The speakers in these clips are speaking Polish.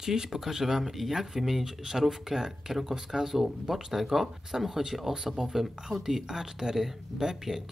Dziś pokażę Wam, jak wymienić żarówkę kierunkowskazu bocznego w samochodzie osobowym Audi A4 B5.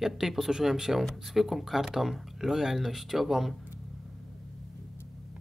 Ja tutaj posłużyłem się zwykłą kartą lojalnościową.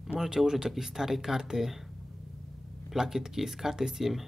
Możecie użyć jakiejś starej karty, plakietki z karty SIM,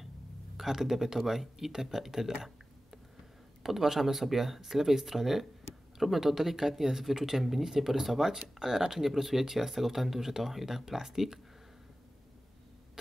karty debetowej itp. itd. Podważamy sobie z lewej strony. Róbmy to delikatnie z wyczuciem, by nic nie porysować, ale raczej nie porysujecie z tego względu, że to jednak plastik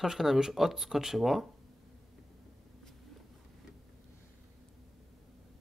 troszkę nam już odskoczyło.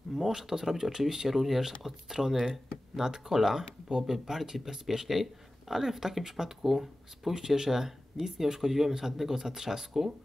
Można to zrobić oczywiście również od strony nadkola, byłoby bardziej bezpieczniej, ale w takim przypadku spójrzcie, że nic nie uszkodziłem żadnego zatrzasku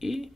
i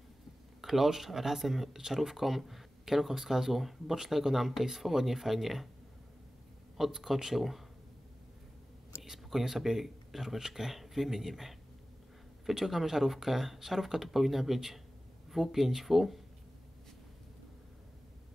klosz razem z żarówką kierunkowskazu bocznego nam tutaj swobodnie, fajnie odskoczył i spokojnie sobie żaróweczkę wymienimy. Wyciągamy żarówkę. Żarówka tu powinna być W5W.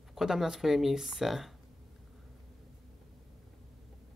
Wkładamy na swoje miejsce.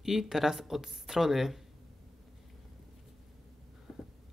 I teraz od strony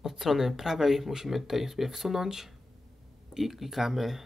od strony prawej musimy tutaj sobie wsunąć i klikamy